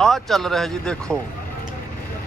ਆ ਚੱਲ ਰਿਹਾ ਜੀ ਦੇਖੋ।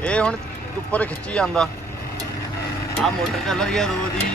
ਇਹ ਹੁਣ ਉੱਪਰ ਖਿੱਚੀ ਜਾਂਦਾ। ਆ ਮੋਟਰ ਚੱਲ ਰਹੀ ਹੈ ਦੋ ਦੀ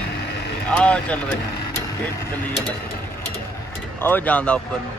ਆ ਚੱਲ ਰਿਹਾ। ਇਹ ਚੱਲੀ ਜਾਂਦਾ। ਉਹ ਜਾਂਦਾ ਉੱਪਰ ਨੂੰ।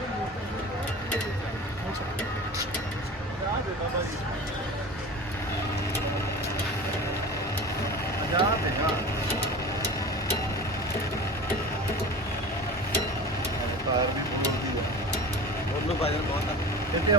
ਉਹਨੂੰ ਵਜਨ ਬਹੁਤ ਆ ਕਿਤੇ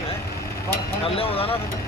ਹੈ? ਥੱਲੇ ਨਾ ਫਿਰ।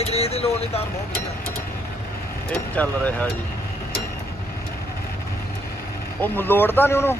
ਇਹ ਗ੍ਰੇਸ ਦੀ ਲੋੜ ਨਹੀਂ ਤਾਰ ਬਹੁਤ ਵਧੀਆ। ਇਹ ਚੱਲ ਰਿਹਾ ਜੀ। ਉਹ ਮ- ਲੋੜਦਾ ਨਹੀਂ ਉਹਨੂੰ।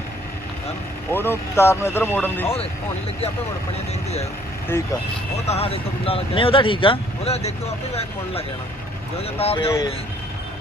ਹਨ ਉਹਨੂੰ ਤਾਰ ਨੂੰ ਇੱਧਰ ਮੋੜਨ ਦੀ। ਹੋਣੀ ਲੱਗੀ ਆਪੇ ਮੁੜ ਪਣੀ ਦੇਖਦੀ ਜਾਓ ਠੀਕ ਆ। ਉਹ ਤਾਂ ਦੇਖੋ ਗੁੱਲਾ ਲੱਗਿਆ। ਨਹੀਂ ਉਹਦਾ ਠੀਕ ਆ। ਉਹਦਾ ਦੇਖੋ ਆਪੇ ਬੈਕ ਮੁੜਨ ਲੱਗ ਜਾਣਾ। ਜੋ ਜੋ ਤਾਰ. ਜਾਊਗੀ।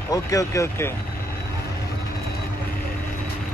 Okay okay okay.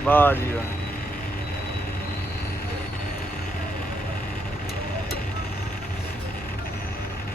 ਵਾਹ ਜੀ ਵਾਹ।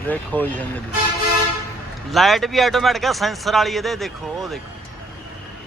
ਦੇਖੋ ਜੀ ਜੰਗਲੀ ਲਾਈਟ ਵੀ ਆਟੋਮੈਟਿਕ ਆ ਸੈਂਸਰ ਵਾਲੀ ਇਹਦੇ ਦੇਖੋ ਉਹ ਦੇਖੋ।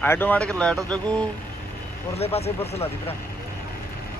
ਆਟੋਮੈਟਿਕ ਲਾਈਟ ਜਗੂ। ਉਰਲੇ ਪਾਸੇ ਬਰਸ ਲਾ ਦੀ ਭਰਾ।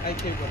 ਇੱਥੇ ਕਰ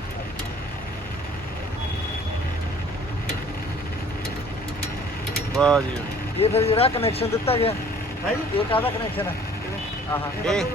ਵਾਹ ਜੀ। ਇਹ ਫਿਰ ਜਿਹੜਾ ਕਨੈਕਸ਼ਨ ਦਿੱਤਾ ਗਿਆ। ਹੈ ਇਹ ਕਾਹਦਾ ਕਨੈਕਸ਼ਨ ਹੈ ਆਹਾ ਇਹ?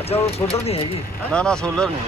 ਅੱਛਾ ਉਹ ਸੋਲਰ ਨਹੀਂ ਹੈਗੀ। ਨਾ ਨਾ ਸੋਲਰ ਨਹੀਂ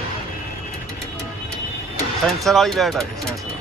ਸੈਂਸਰ ਵਾਲੀ ਲਾਈਟ ਆ ਸੈਂਸਰ।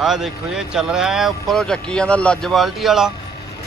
ਆਹ ਦੇਖੋ ਇਹ ਚੱਲ ਰਿਹਾ ਹੈ, ਉੱਪਰੋਂ ਚੱਕੀ ਜਾਂਦਾ ਲੱਜ ਬਾਲਟੀ ਵਾਲਾ।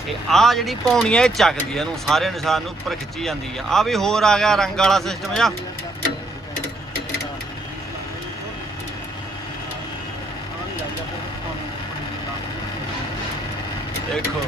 ਇਹ ਆ ਜਿਹੜੀ ਪੌਣੀ ਹੈ, ਇਹ ਚੱਕਦੀ ਹੈ ਇਹਨੂੰ, ਸਾਰੇ ਨਿਸ਼ਾਨ ਨੂੰ ਉੱਪਰ ਖਿੱਚੀ ਜਾਂਦੀ ਆ ਆ ਵੀ ਹੋਰ ਆ ਗਿਆ ਰੰਗ ਵਾਲਾ ਸਿਸਟਮ ਜਾ ਦੇਖੋ।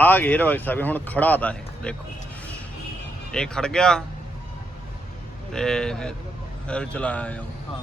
ਆ ਗੇਰ ਵਾਇਸ ਸਾਹਿਬ ਹੁਣ ਖੜਾ ਤਾ ਇਹ ਦੇਖੋ। ਇਹ ਖੜ ਗਿਆ ਤੇ ਫਿਰ ਫਿਰ ਚਲਾਇਆ ਹਾਂ।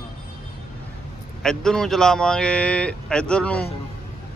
ਇੱਧਰ ਨੂੰ ਚਲਾਵਾਂਗੇ ਇੱਧਰ ਨੂੰ।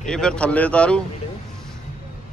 ਇਹ ਫਿਰ ਥੱਲੇ ਤਾਰੂ।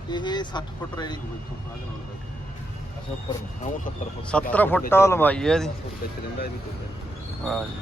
ਇਹ 60 ਫੁੱਟ ਰੇੜੀ ਹੋਊ ਇੱਥੋਂ ਆ ਜਨਾਬ ਅੱਛਾ ਉੱਪਰ ਨੂੰ। ਹਾਂ ਉਹ 70 ਫੁੱਟ 70 ਫੁੱਟ ਆ ਲੰਬਾਈ ਹੈ ਇਹਦੀ। ਵਿੱਚ ਰਹਿੰਦਾ ਇਹ ਵੀ ਤੁਰਦਾ ਹਾਂ ਜੀ।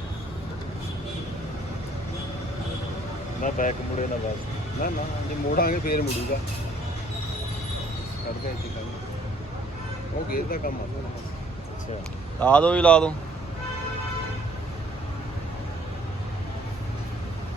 ਨਾ ਬੈਕ ਮੁੜੇ ਨਾ ਬਸ। ਨਾ ਨਾ ਜੇ ਮੋੜਾਂਗੇ ਫੇਰ ਮੁੜੂਗਾ। ਕੱਢਦੇ ਇੱਥੇ ਕੰਮ। ਉਹ ਗੇਰ ਦਾ ਕੰਮ ਆ। ਅੱਛਾ। ਲਾ ਦੋ ਹੀ ਲਾ ਦੋ।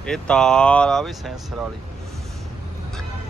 ਇਹ ਤਾਰ ਆ ਵੀ ਸੈਂਸਰ ਵਾਲੀ।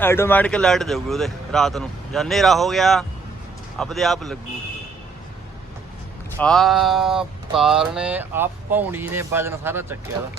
ਆਟੋਮੈਟਿਕ ਲਾਈਟ ਦੇਊਗੀ ਉਹਦੇ ਰਾਤ ਨੂੰ। ਜਾਂ ਹਨੇਰਾ ਹੋ ਗਿਆ, ਆਪਦੇ ਆਪ ਲੱਗੂ। ਆ ਤਾਰ ਨੇ ਆ ਪੌਣੀ ਨੇ, ਵਜਨ ਸਾਰਾ ਚੱਕਿਆ ਦਾ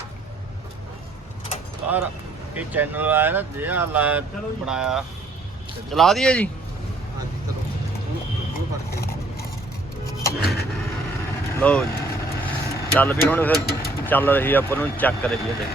ਤਾਰ, ਇਹ ਚੈਨਲ ਆਇਆ ਨਾ, ਜਿਹੜਾ ਲਾਈਟ ਬਣਾਇਆ। ਚਲਾ ਦਈਏ ਜੀ। ਫੜ ਕੇ ਲਓ ਜੀ। ਚੱਲ ਵੀ ਹੁਣ ਫਿਰ ਚੱਲ ਰਹੀ ਆ, ਆਪਾਂ ਨੂੰ ਚੱਕ ਰਹੀ ਆ ਤੇ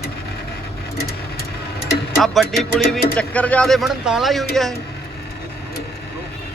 ਆ ਵੱਡੀ ਪੁਲੀ ਵੀ ਚੱਕਰ ਜਾਦੇ ਬਣਨ, ਤਾਂ ਲਾਈ ਹੋਈ ਆ ਇਹ।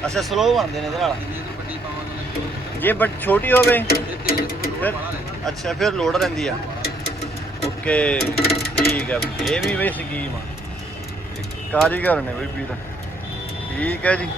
ਅੱਛਾ ਸਲੋ ਬਣਦੇ ਨੇ ਇਹਦੇ ਨਾਲ। ਜੇ ਬਟ ਛੋਟੀ ਹੋਵੇ, ਫਿਰ ਅੱਛਾ, ਫਿਰ ਲੋਡ ਰਹਿੰਦੀ ਆ। ਓਕੇ, ਠੀਕ ਆ ਵੀ। ਇਹ ਵੀ ਬਈ ਸਕੀਮ ਆ। ਕਾਰੀਗਰ ਨੇ ਬਈ ਵੀਰ। ਠੀਕ ਹੈ ਜੀ।